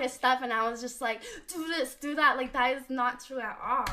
his stuff and I was just like, do this, do that. Like that is not true at all.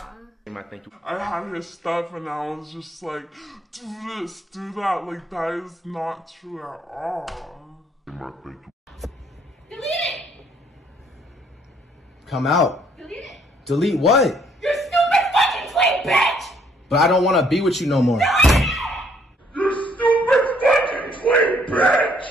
I think I had his stuff and I was just like, do this, do that. Like that is not true at all. Delete it! Come out. Delete it! Delete what? You stupid fucking twin bitch! But I don't want to be with you no more. You stupid fucking twin bitch!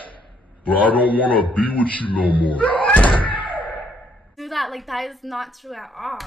But I don't wanna be with you no more. Do that. Like that is not true at all.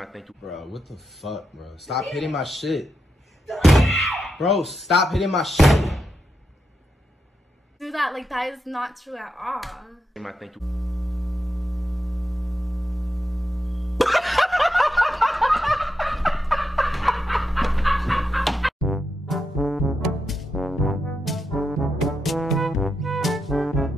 I think Bro, what the fuck, bro? Stop hitting my shit. Bro, stop hitting my shit. Do that. Like that is not true at all. I think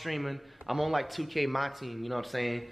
streaming, I'm on like 2K my team, you know what I'm saying?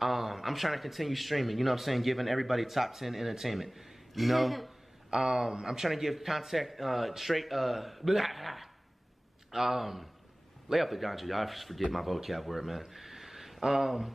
Um, I'm trying to continue streaming, you know what I'm saying? Giving everybody top 10 entertainment, you know? um, I'm trying to give contact uh, straight, uh, blah, blah. um, lay up the ganja. Y'all just forget my vocab word, man. Um,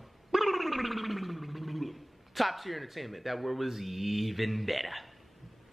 top tier entertainment. That word was even better.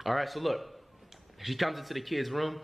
All right, so look, she comes into the kid's room.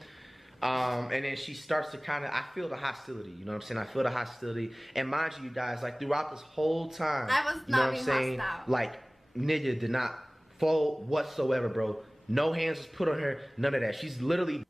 Um, and then she starts to kind of, I feel the hostility, you know what I'm saying? I feel the hostility. And mind you, you guys, like throughout this whole time, I was you know what I'm saying? hostile. Like, nigga did not fold whatsoever, bro. No hands was put on her, none of that. She's literally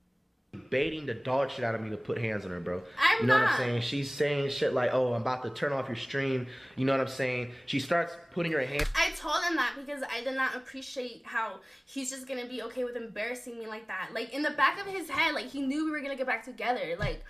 baiting the dog shit out of me to put hands on her, bro. I'm you know what. I'm saying? She's saying shit like, oh, I'm about to turn off your stream. You know what I'm saying? She starts putting her hand. I told him that because I did not appreciate how he's just gonna be okay with embarrassing me like that. Like in the back of his head, like he knew we were gonna get back together. Like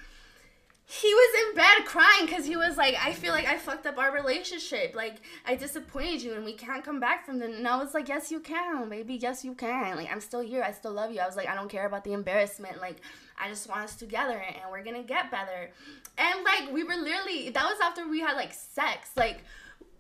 he was in bed crying because he was like, I feel like I fucked up our relationship. Like I disappointed you and we can't come back from them. And I was like, Yes, you can, baby. Yes, you can. Like I'm still here. I still love you. I was like, I don't care about the embarrassment. Like I just want us together and we're gonna get better. And like we were literally that was after we had like sex. Like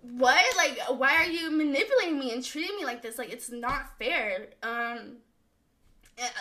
what? Like, why are you manipulating me and treating me like this? Like, it's not fair. Um,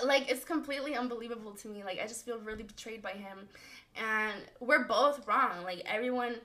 like, it's completely unbelievable to me. Like, I just feel really betrayed by him. And we're both wrong. Like, everyone,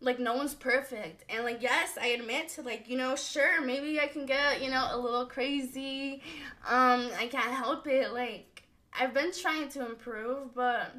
like, no one's perfect. And, like, yes, I admit to, like, you know, sure, maybe I can get, you know, a little crazy. Um, I can't help it. Like, I've been trying to improve, but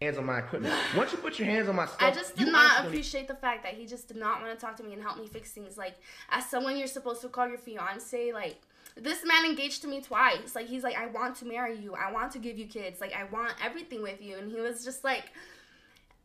hands on my equipment. Once you put your hands on my stuff, I just did not appreciate the fact that he just did not want to talk to me and help me fix things. Like, as someone you're supposed to call your fiance, like, this man engaged to me twice. Like, he's like, I want to marry you. I want to give you kids. Like, I want everything with you. And he was just like,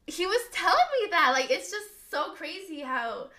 he was telling me that. Like, it's just so crazy how.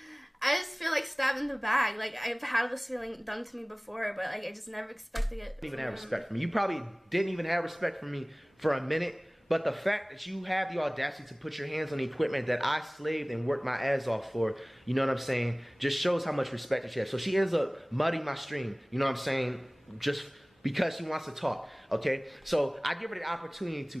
I just feel like stabbed in the back. Like I've had this feeling done to me before, but like I just never expected it. didn't even have respect for me. You probably didn't even have respect for me for a minute. But the fact that you have the audacity to put your hands on the equipment that I slaved and worked my ass off for, you know what I'm saying, just shows how much respect that she has. So she ends up mudding my stream, you know what I'm saying, just because she wants to talk, okay? So I give her the opportunity to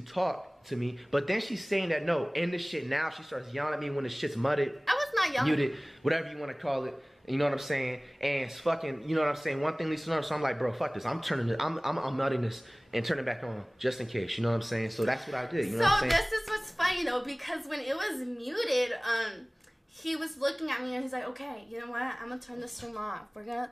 talk to me, but then she's saying that no, end this shit now. She starts yelling at me when the shit's mudded I not young. muted, whatever you want to call it. You know what I'm saying? And it's fucking, you know what I'm saying? One thing leads to another. So I'm like, bro, fuck this. I'm turning it. I'm, I'm, I'm nutting this and turning back on just in case. You know what I'm saying? So that's what I did. You know so what I'm saying? this is what's funny though, because when it was muted, um, he was looking at me and he's like, "Okay, you know what? I'm gonna turn the stream off. We're gonna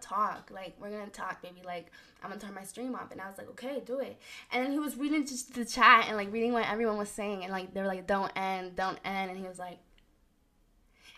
talk. Like, we're gonna talk, baby. Like, I'm gonna turn my stream off." And I was like, "Okay, do it." And then he was reading just the chat and like reading what everyone was saying, and like they were like, "Don't end, don't end," and he was like.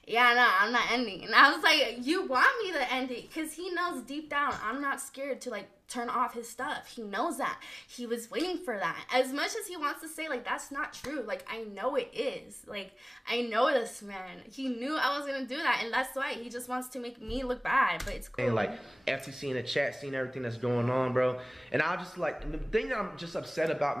Yeah, no, I'm not ending. And I was like, you want me to end it? Because he knows deep down I'm not scared to, like, turn off his stuff. He knows that. He was waiting for that. As much as he wants to say, like, that's not true, like, I know it is. Like, I know this man. He knew I was going to do that. And that's why he just wants to make me look bad. But it's cool. And like after seeing the chat, seeing everything that's going on, bro. And I just like the thing that I'm just upset about,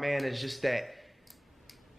man, is just that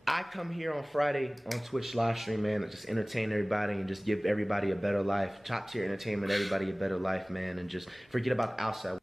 I come here on Friday on Twitch live stream, man, and just entertain everybody and just give everybody a better life, top tier entertainment, everybody a better life, man, and just forget about the outside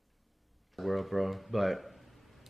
world, bro. But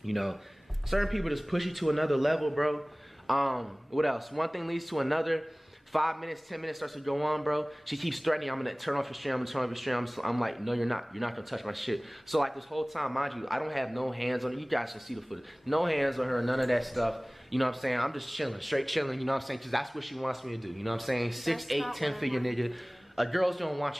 you know, certain people just push you to another level, bro. Um, what else? One thing leads to another. Five minutes, ten minutes starts to go on, bro. She keeps threatening, I'm gonna turn off your stream, I'm gonna turn off your stream. I'm, I'm like, no, you're not. You're not gonna touch my shit. So like this whole time, mind you, I don't have no hands on her. You guys can see the footage. No hands on her, none of that stuff. You know what I'm saying? I'm just chilling, straight chilling. You know what I'm saying? Because that's what she wants me to do. You know what I'm saying? Six, That's eight, ten figure nigga. Uh, girls don't want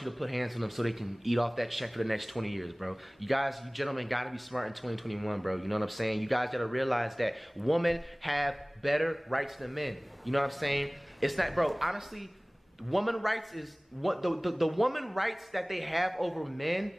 you to put hands on them so they can eat off that check for the next 20 years, bro. You guys, you gentlemen, gotta be smart in 2021, bro. You know what I'm saying? You guys gotta realize that women have better rights than men. You know what I'm saying? It's not, bro. Honestly, woman rights is what the the, the woman rights that they have over men,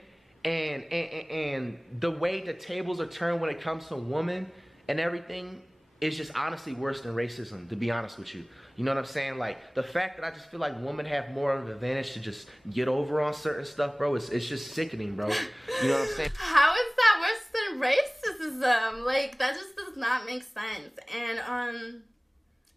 and, and and the way the tables are turned when it comes to women and everything is just honestly worse than racism. To be honest with you, you know what I'm saying? Like the fact that I just feel like women have more of an advantage to just get over on certain stuff, bro. It's it's just sickening, bro. You know what I'm saying? How is that worse than racism? Like that just does not make sense. And um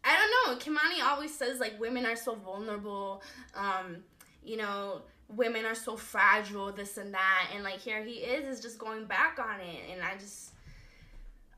I don't know. Kimani always says like women are so vulnerable. Um, you know, women are so fragile, this and that. And like here he is is just going back on it. And I just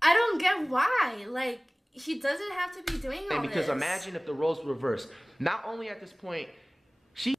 I don't get why. Like he doesn't have to be doing all And because this. imagine if the roles were reversed. Not only at this point, she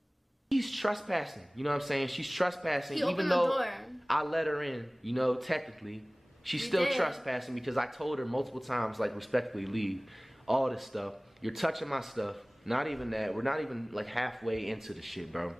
she's trespassing. You know what I'm saying? She's trespassing, He even though door. I let her in. You know, technically, she's You still did. trespassing because I told her multiple times, like respectfully, leave. All this stuff. You're touching my stuff. Not even that. We're not even like halfway into the shit, bro.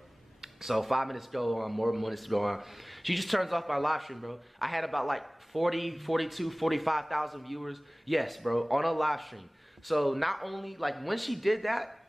So five minutes go on, more minutes go on. She just turns off my live stream, bro. I had about like 40, 42, 45,000 viewers. Yes, bro, on a live stream. So not only like when she did that,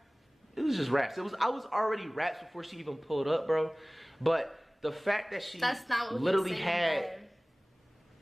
it was just raps. It was I was already raps before she even pulled up, bro. But the fact that she literally he was saying had there.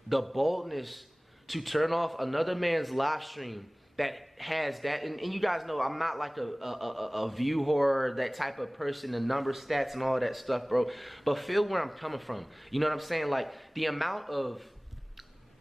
the boldness to turn off another man's live stream that has that and, and you guys know I'm not like a, a, a, a view whore, that type of person, the number stats and all that stuff, bro. But feel where I'm coming from. You know what I'm saying? Like the amount of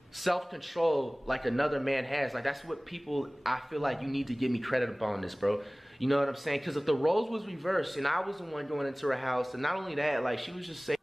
self-control like another man has, like that's what people I feel like you need to give me credit upon this, bro. You know what I'm saying? Because if the roles was reversed and I was the one going into her house, and not only that, like she was just saying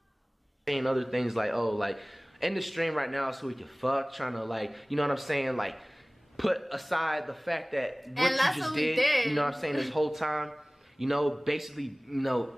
saying other things like, oh, like in the stream right now so we can fuck, trying to like, you know what I'm saying, like put aside the fact that what And you just did, did. you know what I'm saying, this whole time, you know, basically, you know,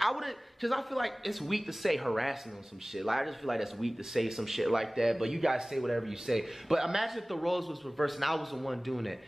I wouldn't, cause I feel like it's weak to say harassing on some shit. Like I just feel like that's weak to say some shit like that. But you guys say whatever you say. But imagine if the roles was reversed and I was the one doing it,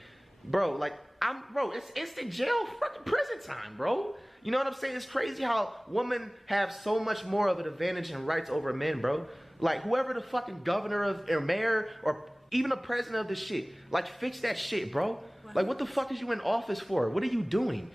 bro. Like I'm, bro. It's instant jail, fucking prison time, bro. You know what I'm saying? It's crazy how women have so much more of an advantage and rights over men, bro. Like whoever the fucking governor of or mayor or even the president of the shit, like fix that shit, bro. Like what the fuck is you in office for? What are you doing?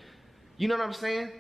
You know what I'm saying?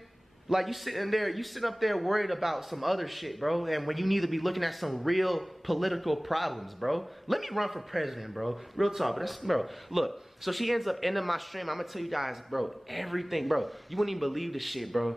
Like you sitting there, you sitting up there worried about some other shit, bro, and when you need to be looking at some real political problems, bro. Let me run for president, bro. Real talk, but that's bro. Look, so she ends up ending my stream. I'm gonna tell you guys, bro, everything, bro. You wouldn't even believe this shit, bro.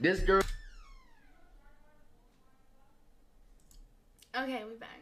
This girl Okay, we back.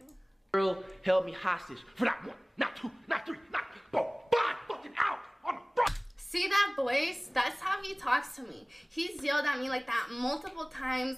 Girl held me hostage for not one, not two, not three, not four, five fucking hours on the front. See that voice? That's how he talks to me. He's yelled at me like that multiple times.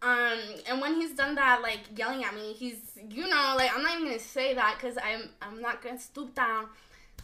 Um, and when he's done that, like yelling at me, he's, you know, like I'm not even gonna say that because I'm, I'm not gonna stoop down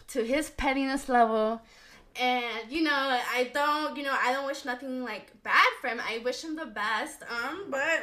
to his pettiness level. And you know, I don't, you know, I don't wish nothing like bad for him. I wish him the best. Um, but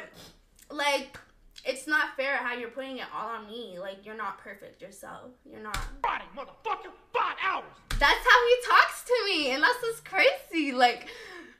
like, it's not fair how you're putting it all on me. Like, you're not perfect yourself. You're not. Friday, motherfucker, five hours. That's how he talks to me, and that's just crazy. Like,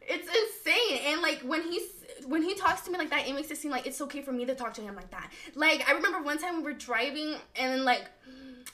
it's insane. And like when he's when he talks to me like that, it makes it seem like it's okay for me to talk to him like that. Like I remember one time we were driving, and like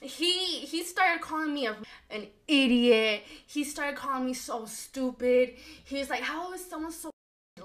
he he started calling me a, an idiot. He started calling me so stupid. He was like, "How is someone so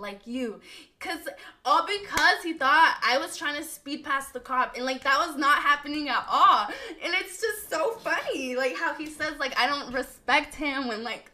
like you. Because all because he thought i was trying to speed past the cop and like that was not happening at all. And it's just so funny like how he says like i don't respect him when like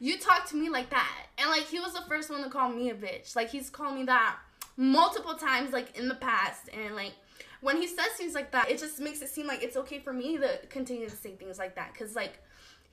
you talk to me like that. And like he was the first one to call me a bitch. Like he's called me that multiple times like in the past. And like when he says things like that it just makes it seem like it's okay for me to continue to say things like that. Because like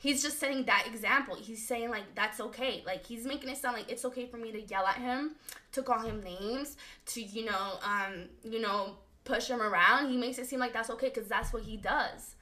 he's just setting that example. He's saying like that's okay. Like he's making it sound like it's okay for me to yell at him, to call him names, to you know, um, you know, push him around. He makes it seem like that's okay because that's what he does.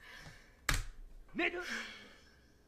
Nigga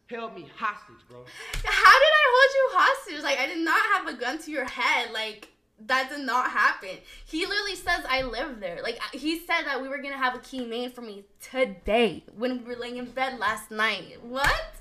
held me hostage, bro. How did I hold you hostage? Like I did not have a gun to your head. Like that did not happen. He literally says I live there. Like he said that we were gonna have a key made for me today when we were laying in bed last night. What?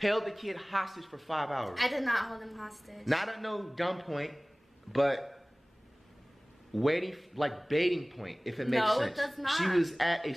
Held the kid hostage for five hours. I did not hold him hostage. Not at no gunpoint, but waiting, like baiting point, if it makes No, it sense. does not. She was at a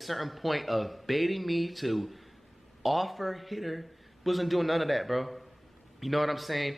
certain point of baiting me to offer, hit her. Wasn't doing none of that, bro. You know what I'm saying?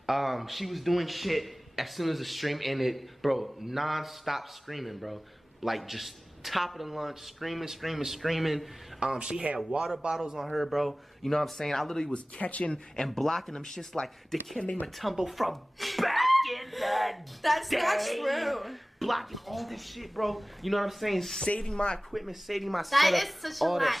Um, she was doing shit as soon as the stream ended, bro. Non-stop screaming, bro. Like just top of the lunch, screaming, screaming, screaming. Um, she had water bottles on her, bro. You know what I'm saying? I literally was catching and blocking them shits like Dikembe Mutombo from back in the That's not true. Blocking all this shit, bro. You know what I'm saying? Saving my equipment, saving my That setup, is such a all that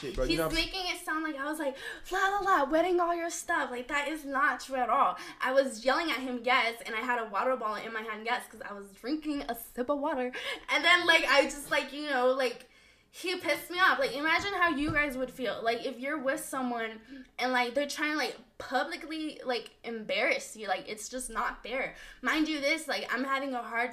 shit, bro. He's you know making it sound like I was like, la la la, wetting all your stuff. Like, that is not true at all. I was yelling at him, yes, and I had a water bottle in my hand, yes, because I was drinking a sip of water. And then, like, I just, like, you know, like, he pissed me off. Like, imagine how you guys would feel. Like, if you're with someone and, like, they're trying to, like, publicly, like, embarrass you. Like, it's just not fair. Mind you, this, like, I'm having a hard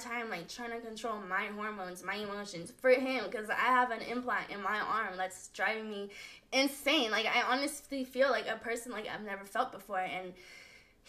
time, like, trying to control my hormones, my emotions for him because I have an implant in my arm that's driving me insane. Like, I honestly feel like a person, like, I've never felt before. And,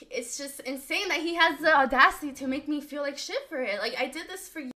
it's just insane that he has the audacity to make me feel like shit for it. Like I did this for